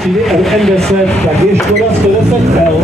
Třídy RN10, tak je Škoda 110L.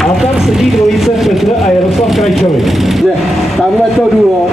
A tam sedí dvojice Petr a Jaroslav Krajčovi. že tamhle to duo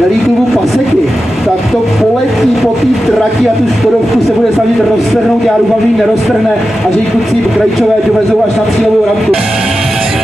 velí klubu Paseky, tak to poletí po té trati a tu Škodovku se bude snažit roztrhnout. Já doufám, že ji neroztrhne a že ji kluci Krajčové dovezou až na cílovou ramku.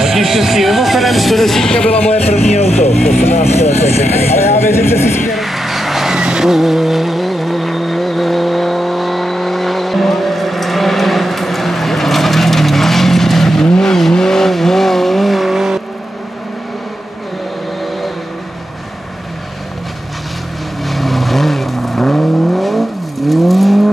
Hodně štěstí. Mimochodem 110 byla moje první auto, 18 letech. Ale já věřím, že si směr...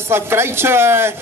Jaroslav Krajčové,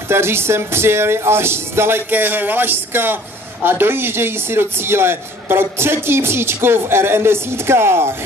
kteří sem přijeli až z dalekého Valašska a dojíždějí si do cíle pro třetí příčku v RN desítkách.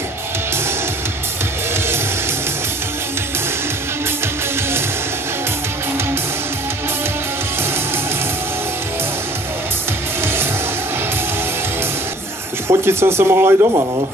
Špotit jsem se mohl i doma, no.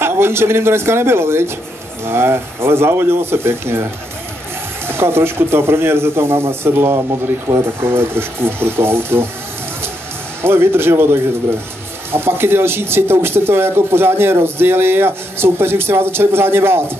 A o ničem jiným to dneska nebylo, viď? Ne, ale závodilo se pěkně. Taková trošku ta první RZ tam nám nesedla moc rychle, takové trošku pro to auto. Ale vydrželo, takže dobré. A pak i další tři, to už jste to jako pořádně rozdělili a soupeři už se vás začali pořádně bát.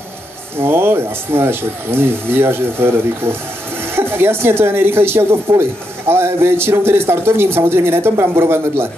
No, jasné, však oni ví, že to jede rychlo. Tak jasně, to je nejrychlejší auto v poli. Ale většinou tedy startovním, samozřejmě ne tom bramborovém medle.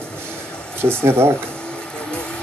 Přesně tak.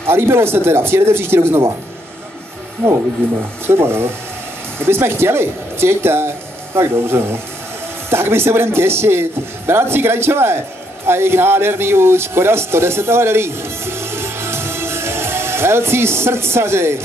A líbilo se teda, přijedete příští rok znova. No, uvidíme. Třeba jo. My bychom chtěli, přijďte. Tak dobře, no. Tak my se budeme těšit. Bratři Krajčové a jejich nádherný už Škoda 110 rally. Velcí srdcaři.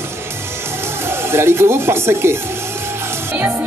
Zdraví klubu Paseky. Jako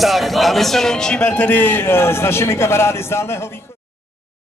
Tak a my se loučíme tedy eh, s našimi kamarády z Dálného východu.